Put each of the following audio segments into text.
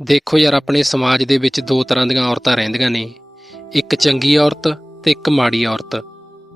ਦੇਖੋ ਯਾਰ, ਆਪਣੇ ਸਮਾਜ ਦੇ ਵਿੱਚ ਦੋ ਤਰ੍ਹਾਂ ਦੀਆਂ ਔਰਤਾਂ ਰਹਿੰਦੀਆਂ ਨੇ। ਇੱਕ ਚੰਗੀ ਔਰਤ ਤੇ ਇੱਕ ਮਾੜੀ ਔਰਤ।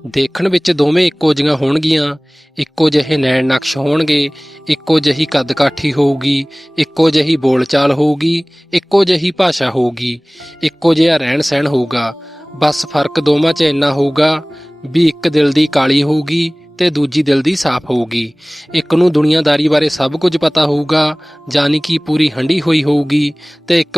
ਦੇਖਣ ਵਿੱਚ ਦੋਵੇਂ ਇੱਕੋ ਜਿਹੀਆਂ ਹੋਣਗੀਆਂ, ਇੱਕੋ ਜਿਹੇ ਨੈਣ ਨਕਸ਼ ਹੋਣਗੇ, ਇੱਕੋ ਜਿਹੀ ਕੱਦ ਕਾਠੀ ਹੋਊਗੀ, ਇੱਕੋ ਜਿਹੀ ਬੋਲਚਾਲ ਹੋਊਗੀ, ਇੱਕੋ ਜਿਹੀ ਭਾਸ਼ਾ ਹੋਊਗੀ, ਇੱਕੋ ਜਿਹਾ ਰਹਿਣ ਸਹਿਣ ਹੋਊਗਾ। ਬਸ ਫ਼ਰਕ ਦੋਵਾਂ 'ਚ ਇੰਨਾ ਹੋਊਗਾ ਵੀ ਇੱਕ ਦਿਲ ਦੀ ਕਾਲੀ ਹੋਊਗੀ ਤੇ ਦੂਜੀ ਦਿਲ ਦੀ ਸਾਫ਼ ਹੋਊਗੀ। ਇੱਕ ਨੂੰ ਦੁਨੀਆਦਾਰੀ ਬਾਰੇ ਸਭ ਕੁਝ ਪਤਾ ਹੋਊਗਾ ਜਾਨੀ ਕਿ ਪੂਰੀ ਹੰਡੀ ਹੋਈ ਹੋਊਗੀ ਤੇ ਇੱਕ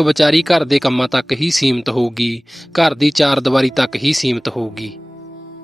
ਵਿਚਾਰੀ ਘਰ ਦੇ ਕੰਮਾਂ ਤੱਕ ਹੀ ਸੀਮਤ ਹੋਊਗੀ, ਘਰ ਦੀ ਚਾਰ ਦੀਵਾਰੀ ਤੱਕ ਹੀ ਸੀਮਤ ਹੋਊਗੀ।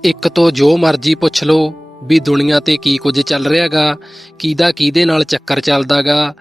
ਇੱਕ ਤੋਂ ਜੋ ਮਰਜ਼ੀ ਪੁੱਛ ਲਓ ਵੀ ਦੁਨੀਆ ਤੇ ਕੀ ਕੁਝ ਚੱਲ ਰਿਹਾਗਾ ਕਿਹਦਾ ਕਿਹਦੇ ਨਾਲ ਚੱਕਰ ਚੱਲਦਾਗਾ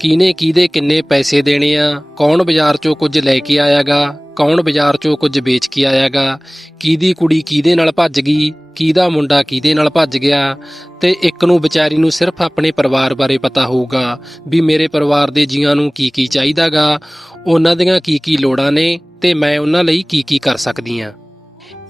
ਕਿਹਨੇ ਕਿਹਦੇ ਕਿੰਨੇ ਪੈਸੇ ਦੇਣੇ ਆ, ਕੌਣ ਬਾਜ਼ਾਰ ਚੋਂ ਕੁਝ ਲੈ ਕੇ ਆਇਆਗਾ, ਕੌਣ ਬਾਜ਼ਾਰ ਚੋਂ ਕੁਝ ਵੇਚ ਕੇ ਆਇਆਗਾ ਕਿਹਦੀ ਕੁੜੀ ਕਿਹਦੇ ਨਾਲ ਭੱਜ ਗਈ ਕਿਹਦਾ ਮੁੰਡਾ ਕਿਹਦੇ ਨਾਲ ਭੱਜ ਗਿਆ ਤੇ ਇੱਕ ਨੂੰ ਵਿਚਾਰੀ ਨੂੰ ਸਿਰਫ ਆਪਣੇ ਪਰਿਵਾਰ ਬਾਰੇ ਪਤਾ ਹੋਊਗਾ ਵੀ ਮੇਰੇ ਪਰਿਵਾਰ ਦੇ ਜੀਆਂ ਨੂੰ ਕੀ ਕੀ ਚਾਹੀਦਾਗਾ, ਉਹਨਾਂ ਦੀਆਂ ਕੀ ਕੀ ਲੋੜਾਂ ਨੇ ਤੇ ਮੈਂ ਉਹਨਾਂ ਲਈ ਕੀ ਕੀ ਕਰ ਸਕਦੀ ਆ।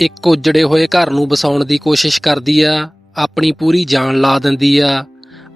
ਇੱਕ ਉਜੜੇ ਹੋਏ ਘਰ ਨੂੰ ਬਸਾਉਣ ਦੀ ਕੋਸ਼ਿਸ਼ ਕਰਦੀ ਆ, ਆਪਣੀ ਪੂਰੀ ਜਾਨ ਲਾ ਦਿੰਦੀ ਆ,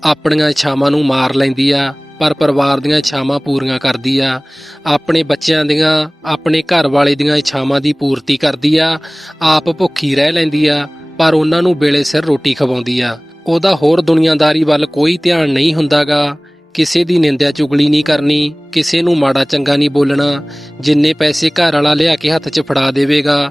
ਆਪਣੀਆਂ ਇੱਛਾਵਾਂ ਨੂੰ ਮਾਰ ਲੈਂਦੀ ਆ, ਪਰ ਪਰਿਵਾਰ ਦੀਆਂ ਇੱਛਾਵਾਂ ਪੂਰੀਆਂ ਕਰਦੀ ਆ, ਆਪਣੇ ਬੱਚਿਆਂ ਦੀਆਂ, ਆਪਣੇ ਘਰ ਵਾਲੇ ਦੀਆਂ ਇੱਛਾਵਾਂ ਦੀ ਪੂਰਤੀ ਕਰਦੀ ਆ, ਆਪ ਭੁੱਖੀ ਰਹਿ ਲੈਂਦੀ ਆ ਪਰ ਉਹਨਾਂ ਨੂੰ ਵੇਲੇ ਸਿਰ ਰੋਟੀ ਖਵਾਉਂਦੀ ਆ। ਉਹਦਾ ਹੋਰ ਦੁਨੀਆਦਾਰੀ ਵੱਲ ਕੋਈ ਧਿਆਨ ਨਹੀਂ ਹੁੰਦਾਗਾ। ਕਿਸੇ ਦੀ ਨਿੰਦਿਆ ਚੁਗਲੀ ਨਹੀਂ ਕਰਨੀ, ਕਿਸੇ ਨੂੰ ਮਾੜਾ ਚੰਗਾ ਨਹੀਂ ਬੋਲਣਾ। ਜਿੰਨੇ ਪੈਸੇ ਘਰ ਵਾਲਾ ਲਿਆ ਕੇ ਹੱਥ 'ਚ ਫੜਾ ਦੇਵੇਗਾ,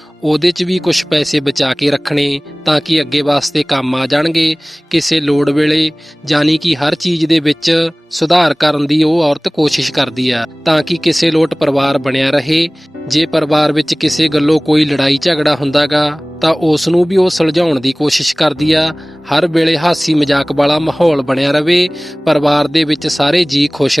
ਉਹਦੇ 'ਚ ਵੀ ਕੁਝ ਪੈਸੇ ਬਚਾ ਕੇ ਰੱਖਣੇ ਤਾਂ ਕਿ ਅੱਗੇ ਵਾਸਤੇ ਕੰਮ ਆ ਜਾਣਗੇ। ਕਿਸੇ ਲੋੜ ਵੇਲੇ ਜਾਨੀ ਕਿ ਹਰ ਚੀਜ਼ ਦੇ ਵਿੱਚ ਸੁਧਾਰ ਕਰਨ ਦੀ ਉਹ ਔਰਤ ਕੋਸ਼ਿਸ਼ ਕਰਦੀ ਆ, ਤਾਂ ਕਿ ਕਿਸੇ ਲੋਟ ਪਰਿਵਾਰ ਬਣਿਆ ਰਹੇ। ਜੇ ਪਰਿਵਾਰ ਵਿੱਚ ਕਿਸੇ ਗੱਲੋਂ ਕੋਈ ਲੜਾਈ ਝਗੜਾ ਹੁੰਦਾਗਾ ਤਾਂ ਉਸ ਨੂੰ ਵੀ ਉਹ ਸੁਲਝਾਉਣ ਦੀ ਕੋਸ਼ਿਸ਼ ਕਰਦੀ ਆ। ਹਰ ਵੇਲੇ ਹਾਸੀ ਮਜ਼ਾਕ ਵਾਲਾ ਮਾਹੌਲ ਬਣਿਆ ਰਵੇ, ਪਰਿਵਾਰ ਦੇ ਵਿੱਚ ਸਾਰੇ ਜੀ ਖੁਸ਼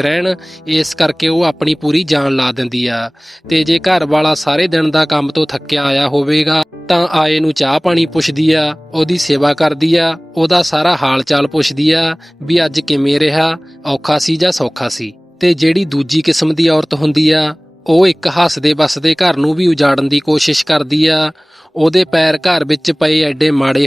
ਰਹਿਣ, ਇਸ ਕਰਕੇ ਉਹ ਆਪਣੀ ਪੂਰੀ ਜਾਨ ਲਾ ਦਿੰਦੀ ਆ। ਤੇ ਜੇ ਘਰ ਵਾਲਾ ਸਾਰੇ ਦਿਨ ਦਾ ਕੰਮ ਤੋਂ ਥੱਕਿਆ ਆਇਆ ਹੋਵੇਗਾ, ਤਾਂ ਆਏ ਨੂੰ ਚਾਹ ਪਾਣੀ ਪੁੱਛਦੀ ਆ, ਉਹਦੀ ਸੇਵਾ ਕਰਦੀ ਆ, ਉਹਦਾ ਸਾਰਾ ਹਾਲ ਚਾਲ ਪੁੱਛਦੀ ਆ ਵੀ ਅੱਜ ਕਿਵੇਂ ਰਿਹਾ, ਔਖਾ ਸੀ ਜਾਂ ਸੌਖਾ ਸੀ। ਤੇ ਜਿਹੜੀ ਦੂਜੀ ਕਿਸਮ ਦੀ ਔਰਤ ਹੁੰਦੀ ਆ, ਉਹ ਇੱਕ ਹੱਸਦੇ ਵਸਦੇ ਘਰ ਨੂੰ ਵੀ ਉਜਾੜਨ ਦੀ ਕੋਸ਼ਿਸ਼ ਕਰਦੀ ਆ। ਉਹਦੇ ਪੈਰ ਘਰ ਵਿੱਚ ਪਏ ਐਡੇ ਮਾੜੇ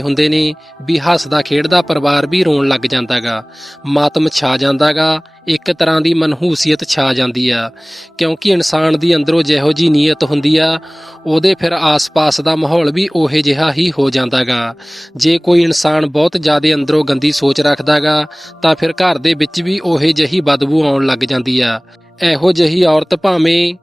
ਹੁੰਦੇ ਨੇ ਵੀ ਹੱਸਦਾ ਖੇਡਦਾ ਪਰਿਵਾਰ ਵੀ ਰੋਣ ਲੱਗ ਜਾਂਦਾਗਾ। ਮਾਤਮ ਛਾ ਜਾਂਦਾਗਾ, ਇੱਕ ਤਰ੍ਹਾਂ ਦੀ ਮਨਹੂਸੀਅਤ ਛਾ ਜਾਂਦੀ ਆ। ਕਿਉਂਕਿ ਇਨਸਾਨ ਦੀ ਅੰਦਰੋਂ ਜਿਹੋ ਜੀ ਨੀਅਤ ਹੁੰਦੀ ਆ, ਉਹਦੇ ਫਿਰ ਆਸ-ਪਾਸ ਦਾ ਮਾਹੌਲ ਵੀ ਉਹੇ ਜਿਹਾ ਹੀ ਹੋ ਜਾਂਦਾਗਾ। ਜੇ ਕੋਈ ਇਨਸਾਨ ਬਹੁਤ ਜ਼ਿਆਦਾ ਅੰਦਰੋਂ ਗੰਦੀ ਸੋਚ ਰੱਖਦਾਗਾ, ਤਾਂ ਫਿਰ ਘਰ ਦੇ ਵਿੱਚ ਵੀ ਉਹੇ ਜਿਹੀ ਬਦਬੂ ਆਉਣ ਲੱਗ ਜਾਂਦੀ ਆ। ਇਹੋ ਜਿਹੀ ਔਰਤ ਭਾਵੇਂ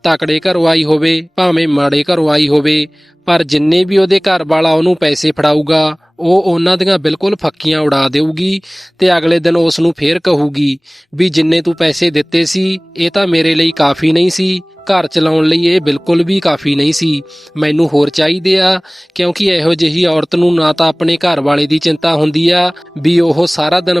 ਤਕੜੇ ਘਰੋਂ ਆਈ ਹੋਵੇ, ਭਾਵੇਂ ਮਾੜੇ ਘਰੋਂ ਆਈ ਹੋਵੇ, ਪਰ ਜਿੰਨੇ ਵੀ ਉਹਦੇ ਘਰ ਵਾਲਾ ਉਹਨੂੰ ਪੈਸੇ ਫੜਾਊਗਾ, ਉਹ ਉਹਨਾਂ ਦੀਆਂ ਬਿਲਕੁਲ ਫੱਕੀਆਂ ਉਡਾ ਦੇਊਗੀ ਤੇ ਅਗਲੇ ਦਿਨ ਉਸ ਨੂੰ ਫੇਰ ਕਹੂਗੀ ਵੀ ਜਿੰਨੇ ਤੂੰ ਪੈਸੇ ਦਿੱਤੇ ਸੀ, ਇਹ ਤਾਂ ਮੇਰੇ ਲਈ ਕਾਫੀ ਨਹੀਂ ਸੀ, ਘਰ ਚਲਾਉਣ ਲਈ ਇਹ ਬਿਲਕੁਲ ਵੀ ਕਾਫੀ ਨਹੀਂ ਸੀ। ਮੈਨੂੰ ਹੋਰ ਚਾਹੀਦੇ ਆ, ਕਿਉਂਕਿ ਇਹੋ ਜਿਹੀ ਔਰਤ ਨੂੰ ਨਾ ਤਾਂ ਆਪਣੇ ਘਰ ਵਾਲੇ ਦੀ ਚਿੰਤਾ ਹੁੰਦੀ ਆ, ਵੀ ਉਹ ਸਾਰਾ ਦਿਨ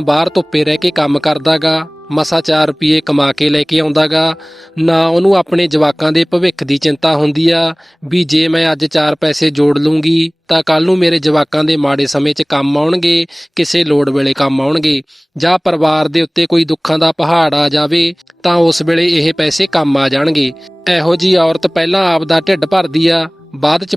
ਬਾਹਰ ਧੁੱਪੇ ਰਹਿ ਕੇ ਕੰਮ ਕਰਦਾਗਾ। ਮਸਾ 4 ਰੁਪਏ ਕਮਾ ਕੇ ਲੈ ਕੇ ਆਉਂਦਾਗਾ। ਨਾ ਉਹਨੂੰ ਆਪਣੇ ਜਵਾਕਾਂ ਦੇ ਭਵਿੱਖ ਦੀ ਚਿੰਤਾ ਹੁੰਦੀ ਆ ਵੀ ਜੇ ਮੈਂ ਅੱਜ 4 ਪੈਸੇ ਜੋੜ ਲੂੰਗੀ ਤਾਂ ਕੱਲ ਨੂੰ ਮੇਰੇ ਜਵਾਕਾਂ ਦੇ ਮਾੜੇ ਸਮੇਂ 'ਚ ਕੰਮ ਆਉਣਗੇ, ਕਿਸੇ ਲੋੜ ਵੇਲੇ ਕੰਮ ਆਉਣਗੇ। ਜਾਂ ਪਰਿਵਾਰ ਦੇ ਉੱਤੇ ਕੋਈ ਦੁੱਖਾਂ ਦਾ ਪਹਾੜ ਆ ਜਾਵੇ ਤਾਂ ਉਸ ਵੇਲੇ ਇਹ ਪੈਸੇ ਕੰਮ ਆ ਜਾਣਗੇ। ਇਹੋ ਜੀ ਔਰਤ ਪਹਿਲਾਂ ਆਪ ਦਾ ਢਿੱਡ ਭਰਦੀ ਆ ਬਾਅਦ 'ਚ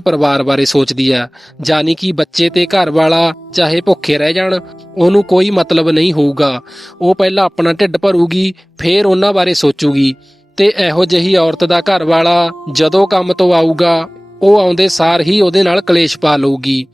ਪਰਿਵਾਰ ਬਾਰੇ ਸੋਚਦੀ ਆ। ਜਾਨੀ ਕਿ ਬੱਚੇ ਤੇ ਘਰ ਵਾਲਾ ਚਾਹੇ ਭੁੱਖੇ ਰਹਿ ਜਾਣ, ਉਹਨੂੰ ਕੋਈ ਮਤਲਬ ਨਹੀਂ ਹੋਊਗਾ। ਉਹ ਪਹਿਲਾਂ ਆਪਣਾ ਢਿੱਡ ਭਰੂਗੀ, ਫੇਰ ਉਹਨਾਂ ਬਾਰੇ ਸੋਚੂਗੀ। ਤੇ ਇਹੋ ਜਿਹੀ ਔਰਤ ਦਾ ਘਰ ਵਾਲਾ ਜਦੋਂ ਕੰਮ ਤੋਂ ਆਊਗਾ, ਉਹ ਆਉਂਦੇ ਸਾਰ ਹੀ ਉਹਦੇ ਨਾਲ ਕਲੇਸ਼ ਪਾ ਲਊਗੀ।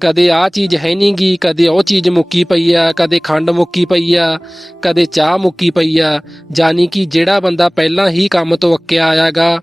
ਕਦੇ ਆਹ ਚੀਜ਼ ਹੈ ਨਹੀਂਗੀ ਕਦੇ ਉਹ ਚੀਜ਼ ਮੁੱਕੀ ਪਈ ਆ, ਕਦੇ ਖੰਡ ਮੁੱਕੀ ਪਈ ਆ, ਕਦੇ ਚਾਹ ਮੁੱਕੀ ਪਈ ਆ। ਜਾਨੀ ਕਿ ਜਿਹੜਾ ਬੰਦਾ ਪਹਿਲਾਂ ਹੀ ਕੰਮ ਤੋਂ ਅੱਕਿਆ ਆਇਆਗਾ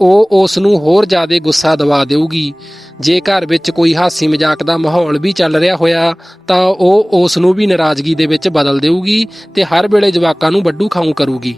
ਉਹ ਉਸ ਨੂੰ ਹੋਰ ਜ਼ਿਆਦਾ ਗੁੱਸਾ ਦਵਾ ਦੇਊਗੀ। ਜੇ ਘਰ ਵਿੱਚ ਕੋਈ ਹਾਸੀ ਮਜ਼ਾਕ ਦਾ ਮਾਹੌਲ ਵੀ ਚੱਲ ਰਿਹਾ ਹੋਇਆ, ਤਾਂ ਉਹ ਉਸ ਨੂੰ ਵੀ ਨਾਰਾਜ਼ਗੀ ਦੇ ਵਿੱਚ ਬਦਲ ਦੇਊਗੀ ਤੇ ਹਰ ਵੇਲੇ ਜਵਾਕਾਂ ਨੂੰ ਵੱਡੂ ਖਾਊ ਕਰੂਗੀ।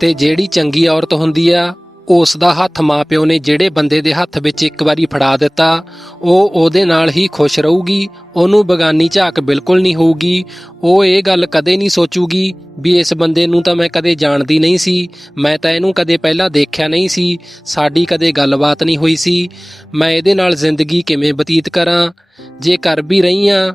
ਤੇ ਜਿਹੜੀ ਚੰਗੀ ਔਰਤ ਹੁੰਦੀ ਆ ਉਸ ਦਾ ਹੱਥ ਮਾਪਿਓ ਨੇ ਜਿਹੜੇ ਬੰਦੇ ਦੇ ਹੱਥ ਵਿੱਚ ਇੱਕ ਵਾਰੀ ਫੜਾ ਦਿੱਤਾ, ਉਹ ਉਹਦੇ ਨਾਲ ਹੀ ਖੁਸ਼ ਰਹੂਗੀ, ਉਹਨੂੰ ਬਗਾਨੀ ਝਾਕ ਬਿਲਕੁਲ ਨਹੀਂ ਹੋਊਗੀ, ਉਹ ਇਹ ਗੱਲ ਕਦੇ ਨਹੀਂ ਸੋਚੂਗੀ ਵੀ ਇਸ ਬੰਦੇ ਨੂੰ ਤਾਂ ਮੈਂ ਕਦੇ ਜਾਣਦੀ ਨਹੀਂ ਸੀ, ਮੈਂ ਤਾਂ ਇਹਨੂੰ ਕਦੇ ਪਹਿਲਾਂ ਦੇਖਿਆ ਨਹੀਂ ਸੀ, ਸਾਡੀ ਕਦੇ ਗੱਲਬਾਤ ਨਹੀਂ ਹੋਈ ਸੀ, ਮੈਂ ਇਹਦੇ ਨਾਲ ਜ਼ਿੰਦਗੀ ਕਿਵੇਂ ਬਤੀਤ ਕਰਾਂ, ਜੇ ਕਰ ਵੀ ਰਹੀ ਆ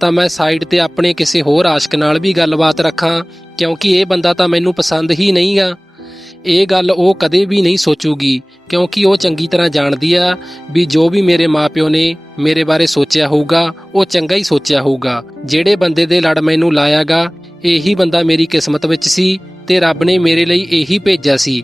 ਤਾਂ ਮੈਂ ਸਾਈਡ ਤੇ ਆਪਣੇ ਕਿਸੇ ਹੋਰ ਆਸ਼ਕ ਨਾਲ ਵੀ ਗੱਲਬਾਤ ਰੱਖਾਂ, ਕਿਉਂਕਿ ਇਹ ਬੰਦਾ ਤਾਂ ਮੈਨੂੰ ਪਸੰਦ ਹੀ ਨਹੀਂ ਆ। ਇਹ ਗੱਲ ਉਹ ਕਦੇ ਵੀ ਨਹੀਂ ਸੋਚੂਗੀ, ਕਿਉਂਕਿ ਉਹ ਚੰਗੀ ਤਰ੍ਹਾਂ ਜਾਣਦੀ ਆ ਵੀ ਜੋ ਵੀ ਮੇਰੇ ਮਾਪਿਓ ਨੇ ਮੇਰੇ ਬਾਰੇ ਸੋਚਿਆ ਹੋਊਗਾ, ਉਹ ਚੰਗਾ ਹੀ ਸੋਚਿਆ ਹੋਊਗਾ। ਜਿਹੜੇ ਬੰਦੇ ਦੇ ਲੜ ਮੈਨੂੰ ਲਾਇਆਗਾ, ਇਹੀ ਬੰਦਾ ਮੇਰੀ ਕਿਸਮਤ ਵਿੱਚ ਸੀ ਤੇ ਰੱਬ ਨੇ ਮੇਰੇ ਲਈ ਇਹੀ ਭੇਜਿਆ ਸੀ।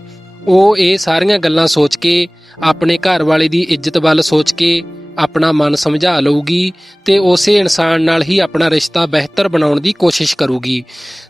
ਉਹ ਇਹ ਸਾਰੀਆਂ ਗੱਲਾਂ ਸੋਚ ਕੇ, ਆਪਣੇ ਘਰ ਵਾਲੇ ਦੀ ਇੱਜ਼ਤ ਵੱਲ ਸੋਚ ਕੇ ਆਪਣਾ ਮਨ ਸਮਝਾ ਲਊਗੀ ਤੇ ਉਸੇ ਇਨਸਾਨ ਨਾਲ ਹੀ ਆਪਣਾ ਰਿਸ਼ਤਾ ਬਿਹਤਰ ਬਣਾਉਣ ਦੀ ਕੋਸ਼ਿਸ਼ ਕਰੂਗੀ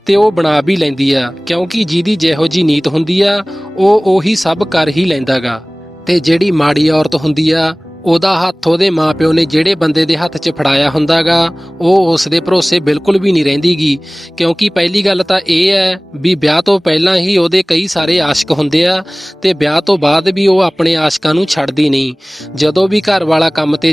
ਤੇ ਉਹ ਬਣਾ ਵੀ ਲੈਂਦੀ ਆ, ਕਿਉਂਕਿ ਜਿਹਦੀ ਜਿਹੋ ਜੀ ਨੀਤ ਹੁੰਦੀ ਆ, ਉਹ ਉਹੀ ਸਭ ਕਰ ਹੀ ਲੈਂਦਾਗਾ। ਤੇ ਜਿਹੜੀ ਮਾੜੀ ਔਰਤ ਹੁੰਦੀ ਆ ਉਹਦਾ ਹੱਥ ਉਹਦੇ ਮਾਪਿਓ ਨੇ ਜਿਹੜੇ ਬੰਦੇ ਦੇ ਹੱਥ 'ਚ ਫੜਾਇਆ ਹੁੰਦਾਗਾ, ਉਹ ਉਸ ਦੇ ਭਰੋਸੇ ਬਿਲਕੁਲ ਵੀ ਨਹੀਂ ਰਹਿੰਦੀਗੀ। ਕਿਉਂਕਿ ਪਹਿਲੀ ਗੱਲ ਤਾਂ ਇਹ ਹੈ ਵੀ ਵਿਆਹ ਤੋਂ ਪਹਿਲਾਂ ਹੀ ਉਹਦੇ ਕਈ ਸਾਰੇ ਆਸ਼ਿਕ ਹੁੰਦੇ ਆ ਤੇ ਵਿਆਹ ਤੋਂ ਬਾਅਦ ਵੀ ਉਹ ਆਪਣੇ ਆਸ਼ਿਕਾਂ ਨੂੰ ਛੱਡਦੀ ਨਹੀਂ। ਜਦੋਂ ਵੀ ਘਰ ਵਾਲਾ ਕੰਮ ਤੇ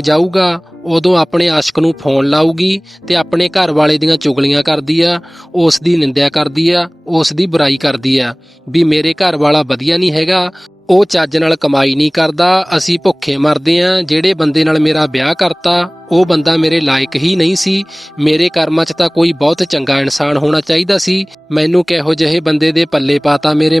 ਜਾਊਗਾ, ਉਦੋਂ ਆਪਣੇ ਆਸ਼ਿਕ ਨੂੰ ਫੋਨ ਲਾਊਗੀ ਤੇ ਆਪਣੇ ਘਰ ਵਾਲੇ ਦੀਆਂ ਚੁਗਲੀਆਂ ਕਰਦੀ ਆ, ਉਸ ਦੀ ਨਿੰਦਿਆ ਕਰਦੀ ਆ, ਉਸ ਦੀ ਬੁਰਾਈ ਕਰਦੀ ਆ। ਵੀ ਮੇਰੇ ਘਰ ਵਾਲਾ ਵਧੀਆ ਨਹੀਂ ਹੈਗਾ ਉਹ ਚੱਜ ਨਾਲ ਕਮਾਈ ਨਹੀਂ ਕਰਦਾ, ਅਸੀਂ ਭੁੱਖੇ ਮਰਦੇ ਆ, ਜਿਹੜੇ ਬੰਦੇ ਨਾਲ ਮੇਰਾ ਵਿਆਹ ਕਰਤਾ, ਉਹ ਬੰਦਾ ਮੇਰੇ ਲਾਇਕ ਹੀ ਨਹੀਂ ਸੀ। ਮੇਰੇ ਕਰਮਾਂ 'ਚ ਤਾਂ ਕੋਈ ਬਹੁਤ ਚੰਗਾ ਇਨਸਾਨ ਹੋਣਾ ਚਾਹੀਦਾ ਸੀ। ਮੈਨੂੰ ਕਿਹੋ ਜਿਹੇ ਬੰਦੇ ਦੇ ਪੱਲੇ ਪਾਤਾ ਮੇਰੇ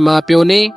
ਮਾਪਿਓ ਨੇ।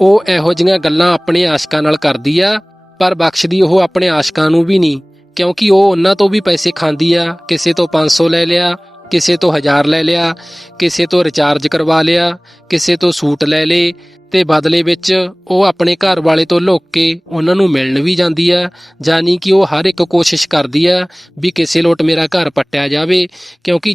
ਉਹ ਇਹੋ ਜਿਹੀਆਂ ਗੱਲਾਂ ਆਪਣੇ ਆਸ਼ਕਾਂ ਨਾਲ ਕਰਦੀ ਆ, ਪਰ ਬਖਸ਼ਦੀ ਉਹ ਆਪਣੇ ਆਸ਼ਕਾਂ ਨੂੰ ਵੀ ਨਹੀਂ, ਕਿਉਂਕਿ ਉਹ ਉਹਨਾਂ ਤੋਂ ਵੀ ਪੈਸੇ ਖਾਂਦੀ ਆ, ਕਿਸੇ ਤੋਂ 500 ਲੈ ਲਿਆ ਕਿਸੇ ਤੋਂ 1000 ਲੈ ਲਿਆ, ਕਿਸੇ ਤੋਂ ਰਿਚਾਰਜ ਕਰਵਾ ਲਿਆ, ਕਿਸੇ ਤੋਂ ਸੂਟ ਲੈ ਲਏ ਤੇ ਬਦਲੇ ਵਿੱਚ ਉਹ ਆਪਣੇ ਘਰ ਵਾਲੇ ਤੋਂ ਲੁੱਕ ਕੇ ਉਹਨਾਂ ਨੂੰ ਮਿਲਣ ਵੀ ਜਾਂਦੀ ਆ ਜਾਨੀ ਕਿ ਉਹ ਹਰ ਇੱਕ ਕੋਸ਼ਿਸ਼ ਕਰਦੀ ਆ ਵੀ ਕਿਸੇ ਲੋਟ ਮੇਰਾ ਘਰ ਪੱਟਿਆ ਜਾਵੇ, ਕਿਉਂਕਿ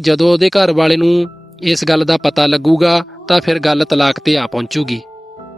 ਜਦੋਂ ਉਹਦੇ ਘਰ ਵਾਲੇ ਨੂੰ ਇਸ ਗੱਲ ਦਾ ਪਤਾ ਲੱਗੂਗਾ ਤਾਂ ਫਿਰ ਗੱਲ ਤਲਾਕ ਤੇ ਆ ਪਹੁੰਚੂਗੀ।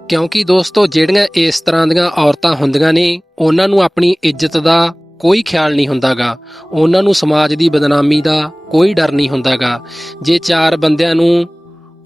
ਕਿਉਂਕਿ ਦੋਸਤੋ, ਜਿਹੜੀਆਂ ਇਸ ਤਰ੍ਹਾਂ ਦੀਆਂ ਔਰਤਾਂ ਹੁੰਦੀਆਂ ਨੇ, ਉਹਨਾਂ ਨੂੰ ਆਪਣੀ ਇੱਜ਼ਤ ਦਾ ਕੋਈ ਖਿਆਲ ਨਹੀਂ ਹੁੰਦਾਗਾ। ਉਹਨਾਂ ਨੂੰ ਸਮਾਜ ਦੀ ਬਦਨਾਮੀ ਦਾ ਕੋਈ ਡਰ ਨਹੀਂ ਹੁੰਦਾਗਾ। ਜੇ ਚਾਰ ਬੰਦਿਆਂ ਨੂੰ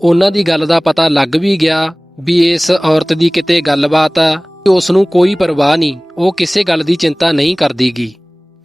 ਉਹਨਾਂ ਦੀ ਗੱਲ ਦਾ ਪਤਾ ਲੱਗ ਵੀ ਗਿਆ ਵੀ ਇਸ ਔਰਤ ਦੀ ਕਿਤੇ ਗੱਲਬਾਤ ਆ, ਤੇ ਉਸ ਨੂੰ ਕੋਈ ਪਰਵਾਹ ਨਹੀਂ, ਉਹ ਕਿਸੇ ਗੱਲ ਦੀ ਚਿੰਤਾ ਨਹੀਂ ਕਰਦੀਗੀ।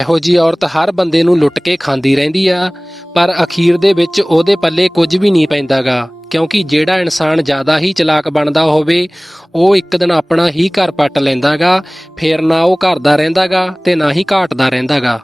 ਇਹੋ ਜੀ ਔਰਤ ਹਰ ਬੰਦੇ ਨੂੰ ਲੁੱਟ ਕੇ ਖਾਂਦੀ ਰਹਿੰਦੀ ਆ, ਪਰ ਅਖੀਰ ਦੇ ਵਿੱਚ ਉਹਦੇ ਪੱਲੇ ਕੁਝ ਵੀ ਨਹੀਂ ਪੈਂਦਾਗਾ। ਕਿਉਂਕਿ ਜਿਹੜਾ ਇਨਸਾਨ ਜ਼ਿਆਦਾ ਹੀ ਚਲਾਕ ਬਣਦਾ ਹੋਵੇ, ਉਹ ਇੱਕ ਦਿਨ ਆਪਣਾ ਹੀ ਘਰ ਪੱਟ ਲੈਂਦਾਗਾ, ਫਿਰ ਨਾ ਉਹ ਘਰ ਦਾ ਰਹਿੰਦਾਗਾ ਤੇ ਨਾ ਹੀ ਘਾਟਦਾ ਰਹਿੰਦਾਗਾ।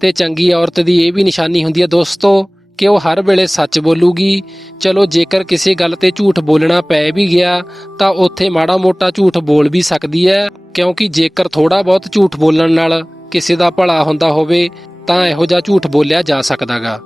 ਤੇ ਚੰਗੀ ਔਰਤ ਦੀ ਇਹ ਵੀ ਨਿਸ਼ਾਨੀ ਹੁੰਦੀ ਹੈ, ਦੋਸਤੋ, ਕਿ ਉਹ ਹਰ ਵੇਲੇ ਸੱਚ ਬੋਲੂਗੀ। ਚਲੋ, ਜੇਕਰ ਕਿਸੇ ਗੱਲ ਤੇ ਝੂਠ ਬੋਲਣਾ ਪੈ ਵੀ ਗਿਆ, ਤਾਂ ਉੱਥੇ ਮਾੜਾ ਮੋਟਾ ਝੂਠ ਬੋਲ ਵੀ ਸਕਦੀ ਹੈ। ਕਿਉਂਕਿ ਜੇਕਰ ਥੋੜਾ ਬਹੁਤ ਝੂਠ ਬੋਲਣ ਨਾਲ ਕਿਸੇ ਦਾ ਭਲਾ ਹੁੰਦਾ ਹੋਵੇ, ਤਾਂ ਇਹੋ ਜਿਹਾ ਝੂਠ ਬੋਲਿਆ ਜਾ ਸਕਦਾਗਾ।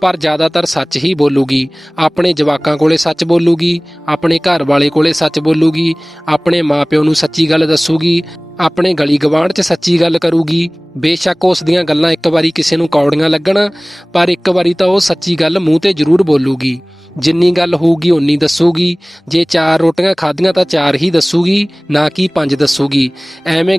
ਪਰ ਜ਼ਿਆਦਾਤਰ ਸੱਚ ਹੀ ਬੋਲੂਗੀ। ਆਪਣੇ ਜਵਾਕਾਂ ਕੋਲੇ ਸੱਚ ਬੋਲੂਗੀ, ਆਪਣੇ ਘਰ ਵਾਲੇ ਕੋਲੇ ਸੱਚ ਬੋਲੂਗੀ, ਆਪਣੇ ਮਾਪਿਓ ਨੂੰ ਸੱਚੀ ਗੱਲ ਦੱਸੂਗੀ, ਆਪਣੇ ਗਲੀ ਗਵਾਂਢ 'ਚ ਸੱਚੀ ਗੱਲ ਕਰੂਗੀ। ਬੇਸ਼ੱਕ ਉਸ ਦੀਆਂ ਗੱਲਾਂ ਇੱਕ ਵਾਰੀ ਕਿਸੇ ਨੂੰ ਕੌੜੀਆਂ ਲੱਗਣ, ਪਰ ਇੱਕ ਵਾਰੀ ਤਾਂ ਉਹ ਸੱਚੀ ਗੱਲ ਮੂੰਹ ਤੇ ਜ਼ਰੂਰ ਬੋਲੂਗੀ। ਜਿੰਨੀ ਗੱਲ ਹੋਊਗੀ ਓਨੀ ਦੱਸੂਗੀ। ਜੇ ਚਾਰ ਰੋਟੀਆਂ ਖਾਧੀਆਂ ਤਾਂ ਚਾਰ ਹੀ ਦੱਸੂਗੀ, ਨਾ ਕਿ ਪੰਜ ਦੱਸੂਗੀ। ਐਵੇਂ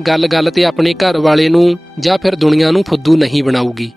ਗੱਲ-ਗੱਲ ਤੇ ਆਪਣੇ ਘਰ ਵਾਲੇ ਨੂੰ ਜਾਂ ਫਿਰ ਦੁਨੀਆ ਨੂੰ ਫੁੱਦੂ ਨਹੀਂ ਬਣਾਊਗੀ।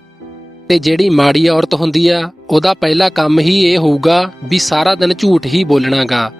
ਤੇ ਜਿਹੜੀ ਮਾੜੀ ਔਰਤ ਹੁੰਦੀ ਆ, ਉਹਦਾ ਪਹਿਲਾ ਕੰਮ ਹੀ ਇਹ ਹੋਊਗਾ ਵੀ ਸਾਰਾ ਦਿਨ ਝੂਠ ਹੀ ਬੋਲਣਾਗਾ।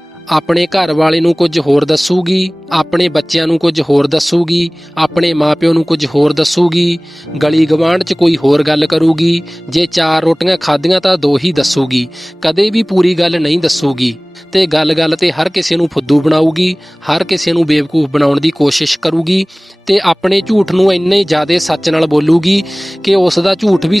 ਆਪਣੇ ਘਰ ਵਾਲੇ ਨੂੰ ਕੁਝ ਹੋਰ ਦੱਸੂਗੀ, ਆਪਣੇ ਬੱਚਿਆਂ ਨੂੰ ਕੁਝ ਹੋਰ ਦੱਸੂਗੀ, ਆਪਣੇ ਮਾਪਿਓ ਨੂੰ ਕੁਝ ਹੋਰ ਦੱਸੂਗੀ, ਗਲੀ ਗਵਾਂਢ 'ਚ ਕੋਈ ਹੋਰ ਗੱਲ ਕਰੂਗੀ, ਜੇ ਚਾਰ ਰੋਟੀਆਂ ਖਾਧੀਆਂ ਤਾਂ ਦੋ ਹੀ ਦੱਸੂਗੀ, ਕਦੇ ਵੀ ਪੂਰੀ ਗੱਲ ਨਹੀਂ ਦੱਸੂਗੀ। ਤੇ ਗੱਲ-ਗੱਲ ਤੇ ਹਰ ਕਿਸੇ ਨੂੰ ਫੁੱਦੂ ਬਣਾਊਗੀ, ਹਰ ਕਿਸੇ ਨੂੰ ਬੇਵਕੂਫ ਬਣਾਉਣ ਦੀ ਕੋਸ਼ਿਸ਼ ਕਰੂਗੀ ਤੇ ਆਪਣੇ ਝੂਠ ਨੂੰ ਇੰਨੇ ਜ਼ਿਆਦਾ ਸੱਚ ਨਾਲ ਬੋਲੂਗੀ ਕਿ ਉਸ ਦਾ ਝੂਠ ਵੀ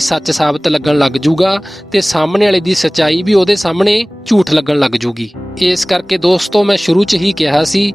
ਸੱਚ ਸਾਬਤ ਲੱਗਣ ਲੱਗ ਜੂਗਾ ਤੇ ਸਾਹਮਣੇ ਵਾਲੇ ਦੀ ਸਚਾਈ ਵੀ ਉਹਦੇ ਸਾਹਮਣੇ ਝੂਠ ਲੱਗਣ ਲੱਗ ਜੂਗੀ। ਇਸ ਕਰਕੇ ਦੋਸਤੋ, ਮੈਂ ਸ਼ੁਰੂ 'ਚ ਹੀ ਕਿਹਾ ਸੀ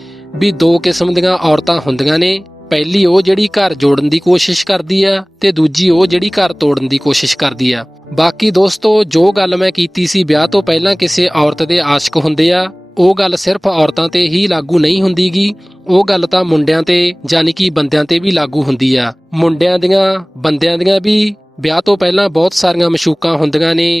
ਵੀ ਦੋ ਕਿਸਮ ਦੀਆਂ ਔਰਤਾਂ ਹੁੰਦੀਆਂ ਨੇ ਪਹਿਲੀ ਉਹ ਜਿਹੜੀ ਘਰ ਜੋੜਨ ਦੀ ਕੋਸ਼ਿਸ਼ ਕਰਦੀ ਆ ਤੇ ਦੂਜੀ ਉਹ ਜਿਹੜੀ ਘਰ ਤੋੜਨ ਦੀ ਕੋਸ਼ਿਸ਼ ਕਰਦੀ ਆ। ਬਾਕੀ ਦੋਸਤੋ, ਜੋ ਗੱਲ ਮੈਂ ਕੀਤੀ ਸੀ ਵਿਆਹ ਤੋਂ ਪਹਿਲਾਂ ਕਿਸੇ ਔਰਤ ਦੇ ਆਸ਼ਿਕ ਹੁੰਦੇ ਆ, ਉਹ ਗੱਲ ਸਿਰਫ ਔਰਤਾਂ ਤੇ ਹੀ ਲਾਗੂ ਨਹੀਂ ਹੁੰਦੀਗੀ। ਉਹ ਗੱਲ ਤਾਂ ਮੁੰਡਿਆਂ ਤੇ ਯਾਨੀ ਕਿ ਬੰਦਿਆਂ ਤੇ ਵੀ ਲਾਗੂ ਹੁੰਦੀ ਆ। ਮੁੰਡਿਆਂ ਦੀਆਂ, ਬੰਦਿਆਂ ਦੀਆਂ ਵੀ ਵਿਆਹ ਤੋਂ ਪਹਿਲਾਂ ਬਹੁਤ ਸਾਰੀਆਂ ਮਸ਼ੂਕਾਂ ਹੁੰਦੀਆਂ ਨੇ।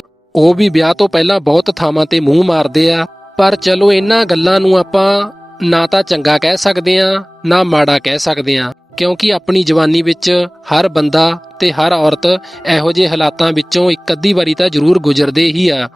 ਉਹ ਵੀ ਵਿਆਹ ਤੋਂ ਪਹਿਲਾਂ ਬਹੁਤ ਥਾਵਾਂ ਤੇ ਮੂੰਹ ਮਾਰਦੇ ਆ। ਪਰ ਚਲੋ ਇਹਨਾਂ ਗੱਲਾਂ ਨੂੰ ਆਪਾਂ ਨਾ ਤਾਂ ਚੰਗਾ ਕਹਿ ਸਕਦੇ ਆ, ਨਾ ਮਾੜਾ ਕਹਿ ਸਕਦੇ ਆ, ਕਿਉਂਕਿ ਆਪਣੀ ਜਵਾਨੀ ਵਿੱਚ ਹਰ ਬੰਦਾ ਤੇ ਹਰ ਔਰਤ ਇਹੋ ਜਿਹੇ ਹਾਲਾਤਾਂ ਵਿੱਚੋਂ ਇੱਕ ਅੱਧੀ ਵਾਰੀ ਤਾਂ ਜ਼ਰੂਰ ਗੁਜ਼ਰਦੇ ਹੀ ਆ।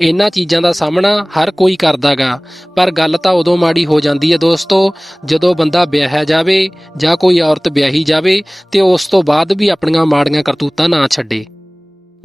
ਇਹਨਾਂ ਚੀਜ਼ਾਂ ਦਾ ਸਾਹਮਣਾ ਹਰ ਕੋਈ ਕਰਦਾਗਾ। ਪਰ ਗੱਲ ਤਾਂ ਉਦੋਂ ਮਾੜੀ ਹੋ ਜਾਂਦੀ ਹੈ ਦੋਸਤੋ, ਜਦੋਂ ਬੰਦਾ ਵਿਆਹਿਆ ਜਾਵੇ ਜਾਂ ਕੋਈ ਔਰਤ ਵਿਆਹੀ ਜਾਵੇ ਤੇ ਉਸ ਤੋਂ ਬਾਅਦ ਵੀ ਆਪਣੀਆਂ ਮਾੜੀਆਂ ਕਰਤੂਤਾਂ ਨਾ ਛੱਡੇ।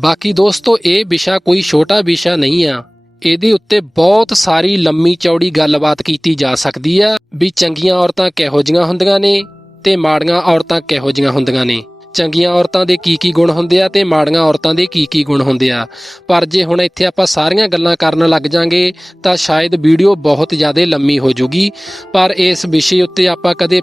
ਬਾਕੀ ਦੋਸਤੋ, ਇਹ ਵਿਸ਼ਾ ਕੋਈ ਛੋਟਾ ਵਿਸ਼ਾ ਨਹੀਂ ਆ। ਇਹਦੇ ਉੱਤੇ ਬਹੁਤ ਸਾਰੀ ਲੰਮੀ ਚੌੜੀ ਗੱਲਬਾਤ ਕੀਤੀ ਜਾ ਸਕਦੀ ਆ ਵੀ ਚੰਗੀਆਂ ਔਰਤਾਂ ਕਿਹੋ ਜੀਆਂ ਹੁੰਦੀਆਂ ਨੇ ਤੇ ਮਾੜੀਆਂ ਔਰਤਾਂ ਕਿਹੋ ਜੀਆਂ ਹੁੰਦੀਆਂ ਨੇ। ਚੰਗੀਆਂ ਔਰਤਾਂ ਦੇ ਕੀ ਕੀ ਗੁਣ ਹੁੰਦੇ ਆ ਤੇ ਮਾੜੀਆਂ ਔਰਤਾਂ ਦੇ ਕੀ ਕੀ ਗੁਣ ਹੁੰਦੇ ਆ। ਪਰ ਜੇ ਹੁਣ ਇੱਥੇ ਆਪਾਂ ਸਾਰੀਆਂ ਗੱਲਾਂ ਕਰਨ ਲੱਗ ਜਾਾਂਗੇ ਤਾਂ ਸ਼ਾਇਦ ਵੀਡੀਓ ਬਹੁਤ ਜ਼ਿਆਦਾ ਲੰਮੀ ਹੋ ਜੂਗੀ। ਪਰ ਇਸ ਵਿਸ਼ੇ ਉੱਤੇ ਆਪਾਂ ਕਦੇ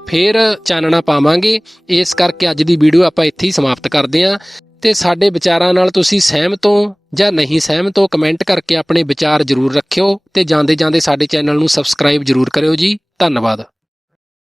ਫੇਰ ਚਾਨਣਾ ਪਾਵਾਂਗੇ। ਇਸ ਕਰਕੇ ਅੱਜ ਦੀ ਵੀਡੀਓ ਆਪਾਂ ਇੱਥੇ ਹੀ ਸਮਾਪਤ ਕਰਦੇ ਹਾਂ। ਤੇ ਸਾਡੇ ਵਿਚਾਰਾਂ ਨਾਲ ਤੁਸੀਂ ਸਹਿਮਤ ਹੋ ਜਾਂ ਨਹੀਂ ਸਹਿਮਤ ਹੋ, ਕਮੈਂਟ ਕਰਕੇ ਆਪਣੇ ਵਿਚਾਰ ਜ਼ਰੂਰ ਰੱਖਿਓ ਤੇ ਜਾਂਦੇ ਜਾਂਦੇ ਸਾਡੇ ਚੈਨਲ ਨੂੰ ਸਬਸਕ੍ਰਾਈਬ ਜ਼ਰੂਰ ਕਰਿਓ ਜੀ। ਧੰਨਵਾਦ।